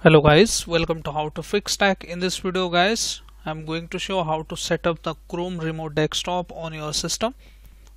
hello guys. Welcome to how to fix tech. In this video guys I'm going to show how to set up the Chrome remote desktop on your system.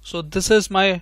So this is my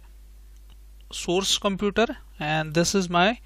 source computer and this is my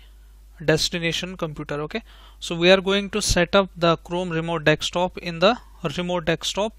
destination computer okay? So we are going to set up the Chrome remote desktop in the remote desktop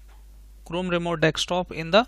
Chrome remote desktop in the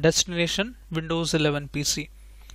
destination Windows 11 PC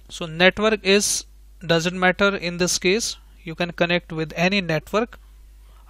so network is doesn't matter in this case you can connect with any network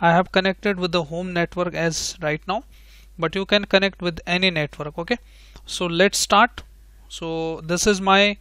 I have connected with the home network as right now but you can connect with any network okay? So let's start. So this is my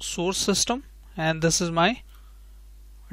source system and this is my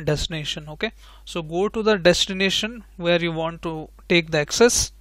destination okay? So go to the destination where you want to take the access.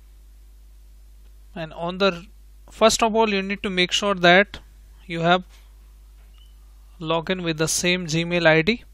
And on the first of all you need to make sure that you have login with the same Gmail ID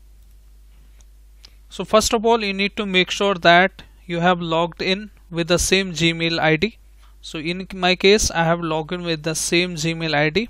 so first of all you need to make sure that you have logged in with the same Gmail ID so in my case I have logged in with the same Gmail ID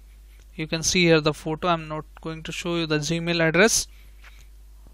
you can see here the photo. I'm not going to show you the Gmail address.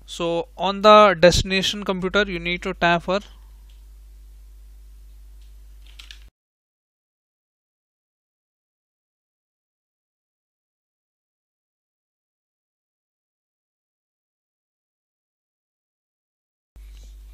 So on the destination computer you need to tap for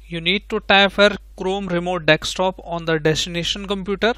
you need to type for Chrome remote desktop on the destination computer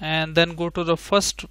and then go to the first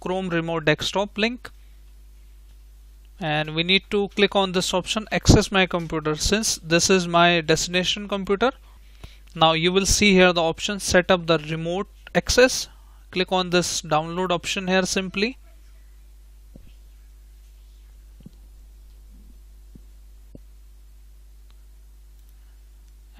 Chrome remote desktop link. And we need to click on this option access my computer since this is my destination computer. Now you will see here the option set up the remote access. Click on this download option here simply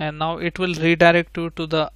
and now it will redirect you to the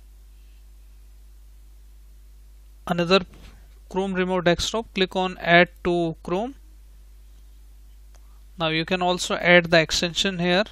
another Chrome remote desktop. Click on add to Chrome. Now you can also add the extension here.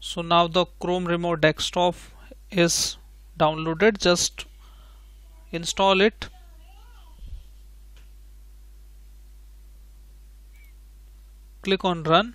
So now the Chrome remote desktop is downloaded. Just install it. Click on run.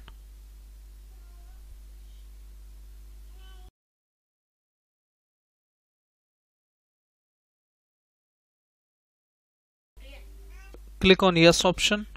Click on yes option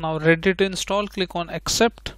now ready to install click on accept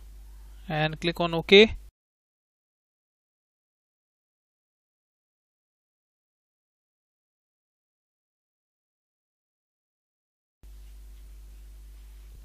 and click on ok.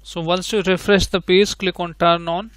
So once you refresh the page click on turn on.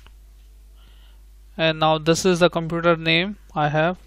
And now this is the computer name I have.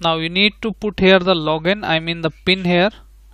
Now you need to put here the login I mean the pin here.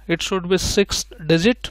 It should be six digit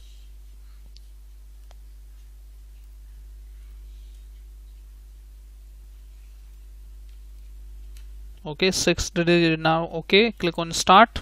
okay six digit now. Okay click on start.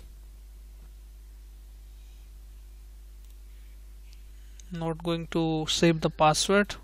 Not going to save the password.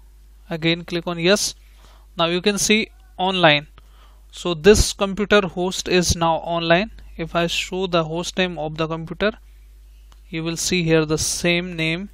Again click on yes. Now you can see online. So this computer host is now online. If I show the host name of the computer you will see here the same name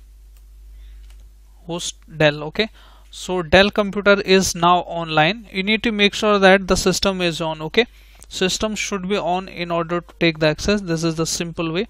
host Dell okay? So Dell computer is now online. You need to make sure that the system is on okay system should be on in order to take the access. This is the simple way.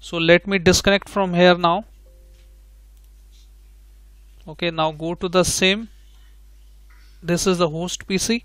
So let me disconnect from here now. Okay now go to the same. This is the host PC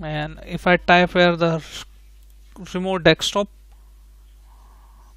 and if I type here the remote desktop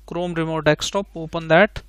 Chrome remote desktop open that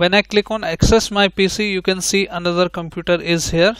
when I click on access my PC you can see another computer is here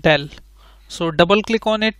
Dell. So double click on it.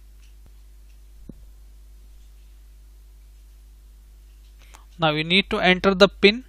Now you need to enter the pin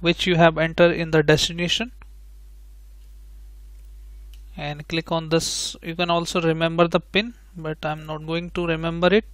which you have entered in the destination. And click on this. You can also remember the pin but I'm not going to remember it.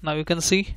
Now you can see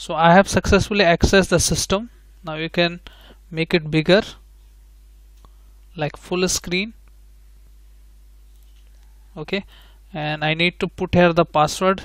so I have successfully accessed the system. Now you can make it bigger like full screen. Okay. And I need to put here the password.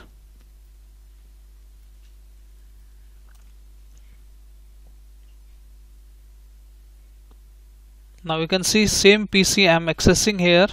Now you can see same PC I'm accessing here.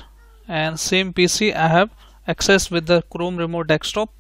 And same PC I have access with the Chrome remote desktop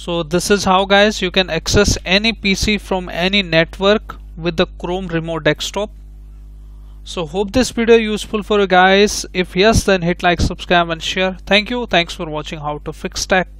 so this is how guys you can access any PC from any network with the Chrome remote desktop. So hope this video useful for you guys. If yes then hit like subscribe and share. Thank you. Thanks for watching how to fix tech